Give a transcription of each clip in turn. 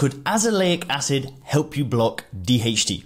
Could azelaic acid help you block DHT?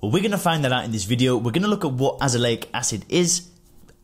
Well, we're going to find that out in this video. We're going to look at what azelaic acid is.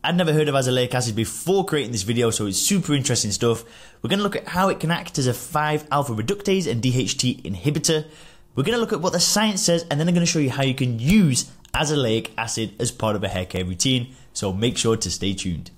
I'd never heard of azelaic acid before creating this video, so it's super interesting stuff. We're going to look at how it can act as a 5-alpha reductase and DHT inhibitor. We're going to look at what the science says, and then I'm going to show you how you can use azelaic acid as part of a hair care routine, so make sure to stay tuned.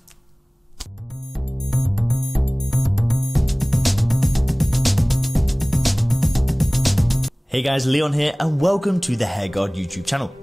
Hey guys, Leon here and welcome to the Hairguard YouTube channel.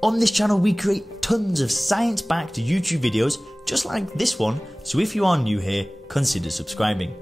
On this channel we create tons of science-backed YouTube videos just like this one, so if you are new here, consider subscribing.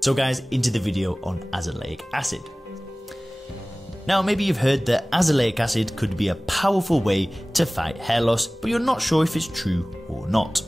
So guys, into the video on azelaic acid. Now maybe you've heard that azelaic acid could be a powerful way to fight hair loss, but you're not sure if it's true or not.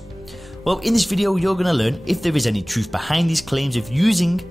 Well, in this video you're going to learn if there is any truth behind these claims of using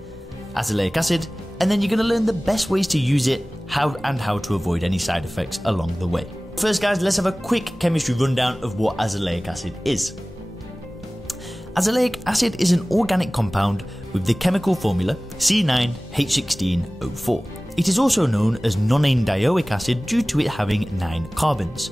azelaic acid and then you're going to learn the best ways to use it, how and how to avoid any side effects along the way. First guys, let's have a quick chemistry rundown of what azelaic acid is. Azelaic acid is an organic compound with the chemical formula C9H16O4. It is also known as nonane-dioic acid due to it having 9 carbons.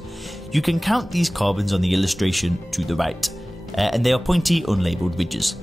You can count these carbons on the illustration to the right, uh, and they are pointy unlabeled ridges.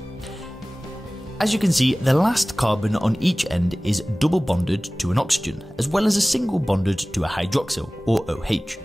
As you can see, the last carbon on each end is double bonded to an oxygen, as well as a single bonded to a hydroxyl, or OH.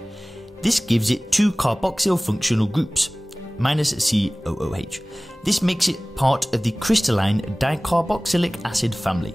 This gives it two carboxyl functional groups, minus COOH. This makes it part of the crystalline dicarboxylic acid family.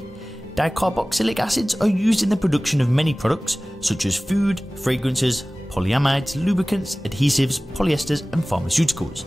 Dicarboxylic acids are used in the production of many products, such as food, fragrances, polyamides, lubricants, adhesives, polyesters, and pharmaceuticals.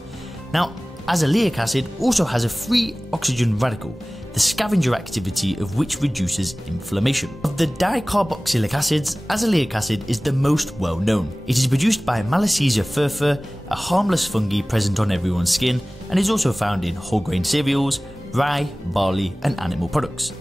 Now, Azelaic acid also has a free oxygen radical, the scavenger activity of which reduces inflammation. Of the dicarboxylic acids, azelaic acid is the most well known. It is produced by Malassezia furfur, a harmless fungi present on everyone's skin, and is also found in whole grain cereals, rye, barley, and animal products.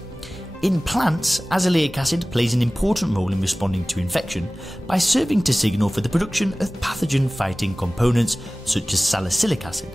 In plants, azelaic acid plays an important role in responding to infection by serving to signal for the production of pathogen fighting components such as salicylic acid.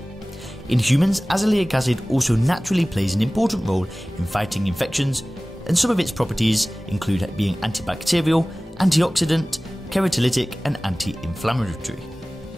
In humans, azelaic acid also naturally plays an important role in fighting infections, and some of its properties include being antibacterial, antioxidant, keratolytic, and anti-inflammatory.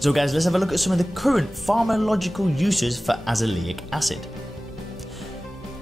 So guys, let's have a look at some of the current pharmacological uses for azelaic acid.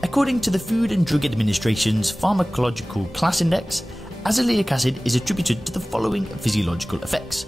According to the Food and Drug Administration's Pharmacological Class Index, azelaic acid is attributed to the following physiological effects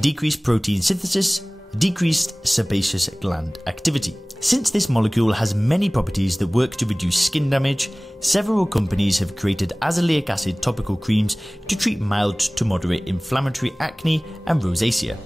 decreased protein synthesis, decreased sebaceous gland activity. Since this molecule has many properties that work to reduce skin damage, several companies have created azelaic acid topical creams to treat mild to moderate inflammatory acne and rosacea.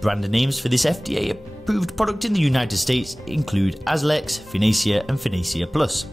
Brand names for this FDA approved product in the United States include Azelex, Finacea, and Finacea Plus.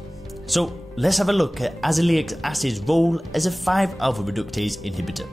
So let's have a look at azelaic acid's role as a 5-alpha reductase inhibitor.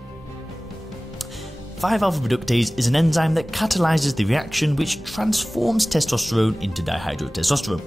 5-alpha reductase is an enzyme that catalyzes the reaction which transforms testosterone into dihydrotestosterone.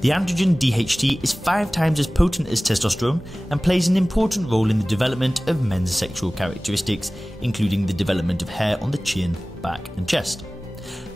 The androgen DHT is 5 times as potent as testosterone and plays an important role in the development of men's sexual characteristics, including the development of hair on the chin, back, and chest.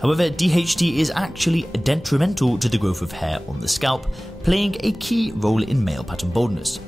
However, DHT is actually detrimental to the growth of hair on the scalp, playing a key role in male pattern baldness.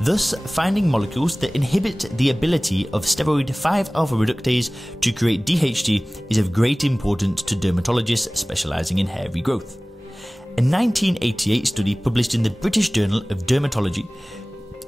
Thus, finding molecules that inhibit the ability of steroid 5-alpha reductase to create DHT is of great importance to dermatologists specialising in hair regrowth. A 1988 study published in the British Journal of Dermatology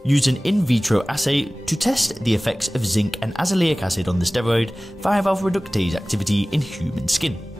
used an in vitro assay to test the effects of zinc and azelaic acid on the steroid 5-alpha reductase activity in human skin.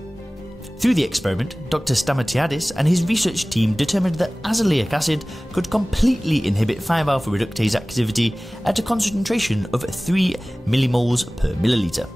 Through the experiment, Dr. Stamatiadis and his research team determined that azelaic acid could completely inhibit 5-alpha reductase activity at a concentration of 3 millimoles per milliliter.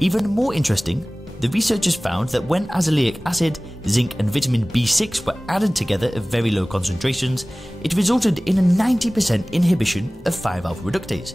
Even more interesting, the researchers found that when azelaic acid, zinc, and vitamin B6 were added together at very low concentrations, it resulted in a 90% inhibition of 5-alpha reductase.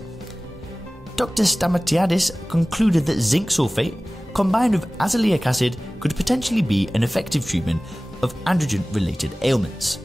Dr. Stamatiadis concluded that zinc sulfate combined with azelaic acid could potentially be an effective treatment of androgen related ailments.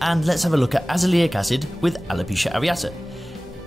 And let's have a look at azelaic acid with alopecia areata.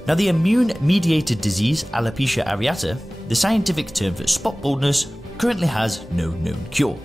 Now, the immune mediated disease alopecia areata, the scientific term for spot baldness, currently has no known cure.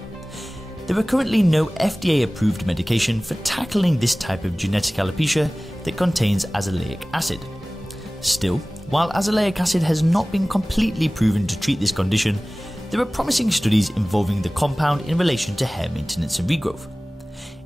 There are currently no FDA approved medication for tackling this type of genetic alopecia, that contains azelaic acid. Still, while azelaic acid has not been completely proven to treat this condition, there are promising studies involving the compound in relation to hair maintenance and regrowth.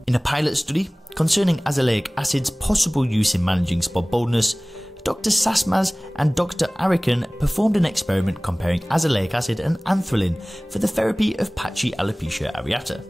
In a pilot study concerning azelaic acid's possible use in managing spot baldness, Dr. Sasmaz and Dr. Arican performed an experiment comparing azelaic acid and anthralin for the therapy of patchy alopecia areata.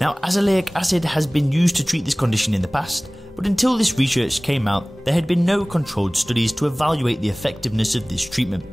Now, azelaic acid has been used to treat this condition in the past, but until this research came out, there had been no controlled studies to evaluate the effectiveness of this treatment.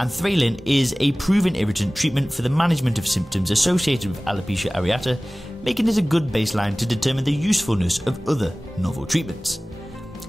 Anthralin is a proven irritant treatment for the management of symptoms associated with alopecia areata, making it a good baseline to determine the usefulness of other novel treatments.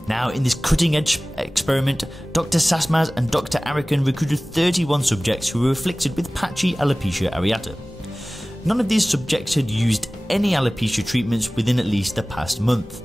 Now, in this cutting edge experiment, Dr. Sasmaz and Dr. Arican recruited 31 subjects who were afflicted with patchy alopecia areata. None of these subjects had used any alopecia treatments within at least the past month,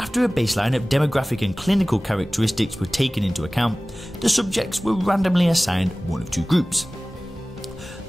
after a baseline of demographic and clinical characteristics were taken into account, the subjects were randomly assigned one of two groups.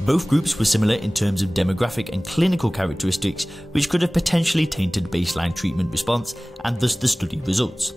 Both groups were similar in terms of demographic and clinical characteristics, which could have potentially tainted baseline treatment response and thus the study results.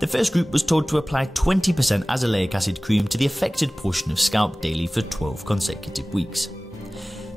The first group was told to apply 20% azelaic acid cream to the affected portion of scalp daily for 12 consecutive weeks.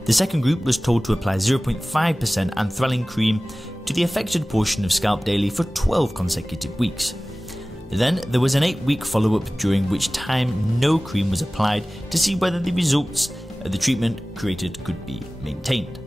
The second group was told to apply 0.5% anthralin cream to the affected portion of scalp daily for 12 consecutive weeks. Then there was an 8 week follow up during which time no cream was applied to see whether the results of the treatment created could be maintained.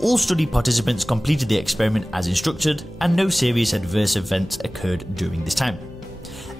All study participants completed the experiment as instructed and no serious adverse events occurred during this time.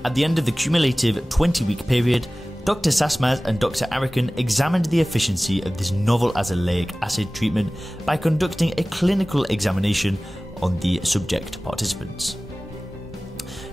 At the end of the cumulative 20 week period, Dr. Sasmaz and Dr. Arican examined the efficiency of this novel azelaic acid treatment by conducting a clinical examination on the subject participants.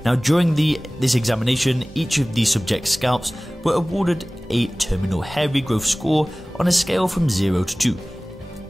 Now, during the, this examination, each of the subject's scalps were awarded a terminal hair regrowth score on a scale from 0 to 2.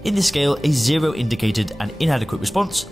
In this scale, a 0 indicated an inadequate response,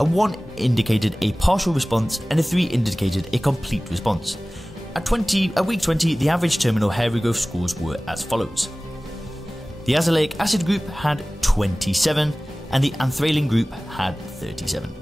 a 1 indicated a partial response, and a 3 indicated a complete response. At 20, at week 20, the average terminal hair regrowth scores were as follows. The azelaic acid group had 27 and the anthralin group had 37.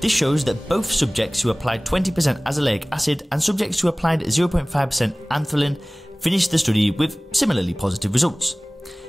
This shows that both subjects who applied 20% azelaic acid and subjects who applied 0.5% anthralin finished the study with similarly positive results.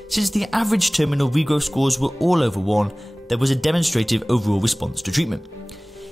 Since the average terminal regrowth scores were all over 1, there was a demonstrative overall response to treatment.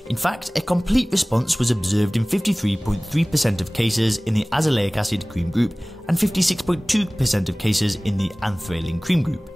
In fact, a complete response was observed in 53.3% of cases in the azelaic acid cream group and 56.2% of cases in the anthralin cream group.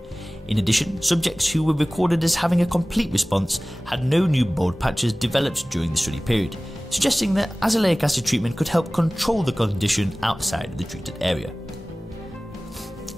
In addition, subjects who were recorded as having a complete response had no new bald patches developed during the study period, suggesting that azelaic acid treatment could help control the condition outside of the treated area.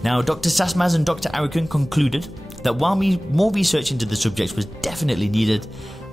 Now, Dr. Sasmaz and Dr. Arican concluded that while more research into the subject was definitely needed,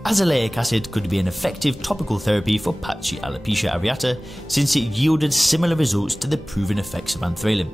Azelaic acid could be an effective topical therapy for patchy alopecia areata since it yielded similar results to the proven effects of anthralin.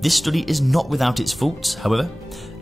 This study is not without its faults, however.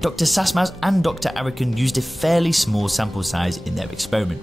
Dr. Sasmaz and Dr. Arican used a fairly small sample size in their experiment.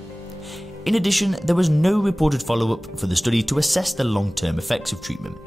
In addition, there was no reported follow up for the study to assess the long term effects of treatment.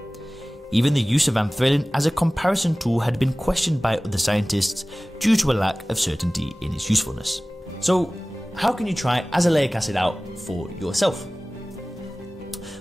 Even the use of anthralin as a comparison tool had been questioned by other scientists due to a lack of certainty in its usefulness. So, how can you try azelaic acid out for yourself?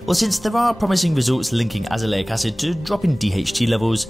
Well, since there are promising results linking azelaic acid to drop in DHT levels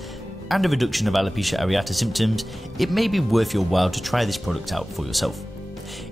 and a reduction of alopecia areata symptoms, it may be worth your while to try this product out for yourself.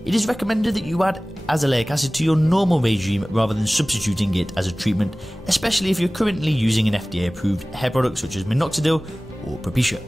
It is recommended that you add azelaic acid to your normal regime rather than substituting it as a treatment, especially if you're currently using an FDA approved hair product such as minoxidil or Propecia.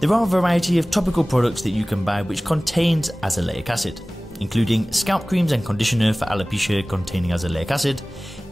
There are a variety of topical products that you can buy which contains azelaic acid including scalp creams and conditioner for alopecia containing azelaic acid,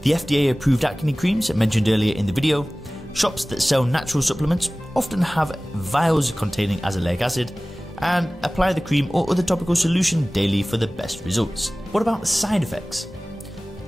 the FDA approved acne creams mentioned earlier in the video, shops that sell natural supplements often have vials containing azelaic acid, and apply the cream or other topical solution daily for the best results. What about side effects?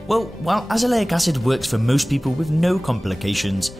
Well, while azelaic acid works for most people with no complications,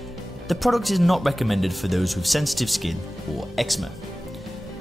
the product is not recommended for those with sensitive skin or eczema.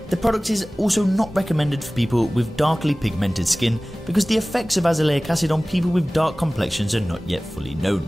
The product is also not recommended for people with darkly pigmented skin because the effects of azelaic acid on people with dark complexions are not yet fully known.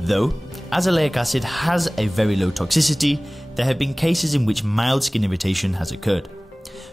Though azelaic acid has a very low toxicity, there have been cases in which mild skin irritation has occurred.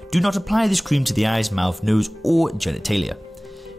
Do not apply this cream to the eyes, mouth, nose, or genitalia.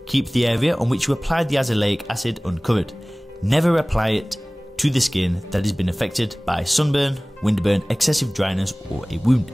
Keep the area on which you applied the azelaic acid uncovered. Never apply it to the skin that has been affected by sunburn, windburn, excessive dryness, or a wound.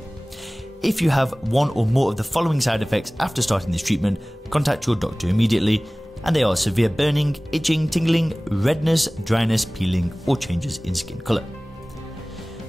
If you have one or more of the following side effects after starting this treatment, contact your doctor immediately, and they are severe burning, itching, tingling, redness, dryness, peeling, or changes in skin colour.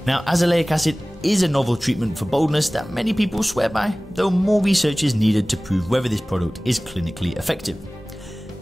Now, azelaic acid is a novel treatment for baldness that many people swear by, though more research is needed to prove whether this product is clinically effective.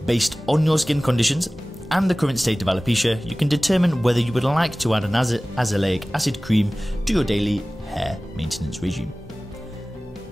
Based on your skin conditions and the current state of alopecia, you can determine whether you would like to add an azelaic acid cream to your daily hair maintenance regime.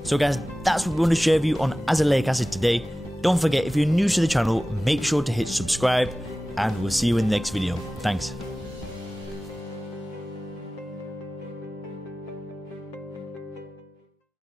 So guys, that's what we want to share with you on azelaic acid today. Don't forget, if you're new to the channel, make sure to hit subscribe and we'll see you in the next video. Thanks.